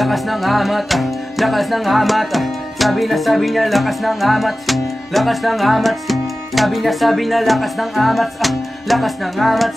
Lakas ng amat, ah, lakas ng amat ah. Sabi na sabi niya lakas ng amat. Lakas ng amat. Sabi niya sabi na lakas ng amat ah, Lakas ng amat.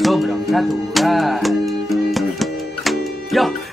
Sobrang natural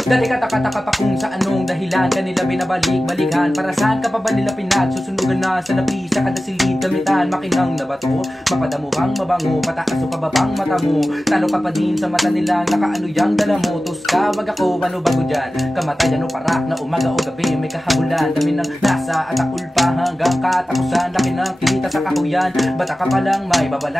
Yo, dati kataka-taka pa kung sa anong dahilan. Kanila binabalik-balikan. Para saan ka pa ba nila pinagsusunugan na Sa napisa kada silid. Gamitan Makinang na bato. Mapadamuhang mabango. Pataas o pababang mata mo Talo ka pa din sa mata nila. Nakaano yang dala mo Tuska, wag ako, ano bago dyan. Kamatayan o parak na umaga o gabi May kahabulan. Dami ng nasa at akulpa Hanggang katakusan Laki ng kita sa kahuyan. Bata ka pa lang may babala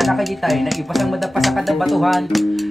na kayitay Na iwas ang madapa sa kada batuhan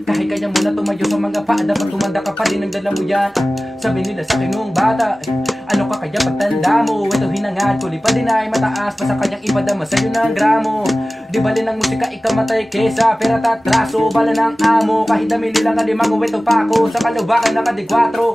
kahit kaya mo na tumayo sa mga paa Dapat tumanda ka pa din ang dala mo yan. Sabi nila sa kinong bata eh, Ano ka kaya pagtanda mo? Ito hinangad ko Di pa din ay mataas Pa sa kanyang ipadama sa'yo ng gramo. Di bali ng musika ikamatay kesa Pera tatraso Bala ng amo. Kahit dami nila nga limang Ito pa ako Sa kalubakan na kadigwatro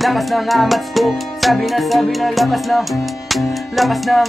Lakas ng amats ko Sabi na sabi na lakas ng Lakas ng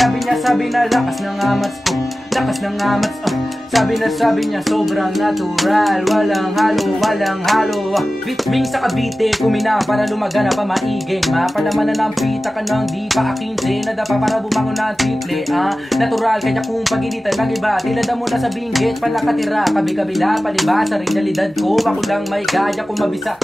Sabi niya sabi na lakas ng amats ko Lakas ng amats ah. Sabi na sabi niya sobrang natural. Walang halo, walang halo ah. Bitbing sa kabite Kumina para lumagana pa maiging Mapalaman na ng pita ka ng di pa akinse. Nadapa para bumangon na triple ah. Natural kaya kung paginitan ng iba. Tilada mo na sa binggit palakatira Kabi-kabila paliba sa realidad ko. Ako lang may gaya kung mabisa.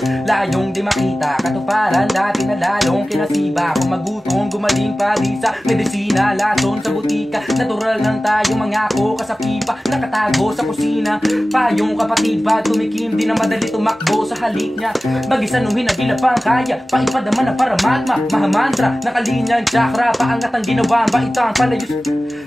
Layong di makita Katuparan dati na lalong kinasiba. Kung magutom gumaling pa di sa medisina. Lason sa butika Natural lang tayo mga ako kasapipa Nakatago sa kusina. Payong kapatid ba tumikim Di na madali tumakbo sa halik niya. Bagisanuhin na ginapang kaya Paipadaman na para magma Mahamantra. Nakalinyang chakra Paangat ang ginawa Baitang palayos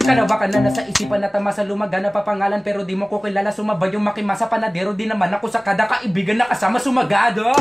Kalawakan na nasa isipan na tama sa lumaga na papangalan Pero di mo ko kilala sumabay yung makimasa panadero Di naman ako sa kada kaibigan na kasama sumagado.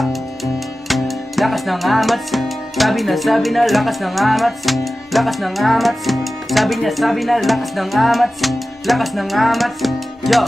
Lakas ng amats Sabi na sabi na lakas ng amats Lakas ng amats Sabi niya sabi na lakas ng amats Lakas ng amats Yo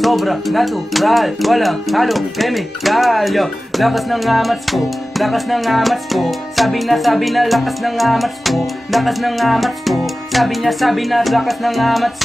Sobra natural. Walang halong chemical Yo. Lakas ng amats ko Lakas ng amats ko. Sabi na sabi na lakas ng amats ko. Lakas ng amats ko. Sabi niya sabi na lakas ng amats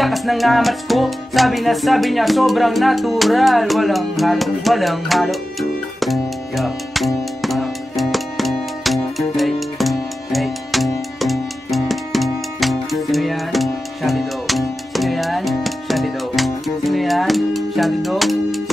Lakas ng amats ko. Sabi na sabi niya sobrang natural. Walang halo Walang halo. Yo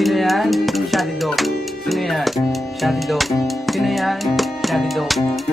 Sino yan? Shadido Sino yan? Shadido Sino yan? Shadido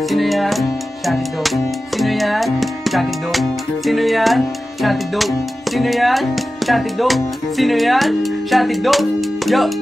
Sino yan? Shadido Sino yan? Shadido Sino yan? Shadido Sino yan? Shadido Sino yan? Shadido Yo!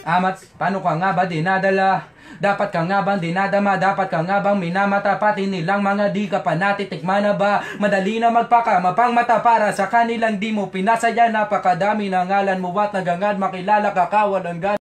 Amats, paano ka nga ba dinadala? Dapat ka nga bang dinadama? Dapat ka nga bang minamata? Pati nilang mga di ka pa natitikman na ba? Madali na magpakama pang mata para sa kanilang di mo pinasaya Napakadami na ngalan mo at nagangad makilala ka kawalan gan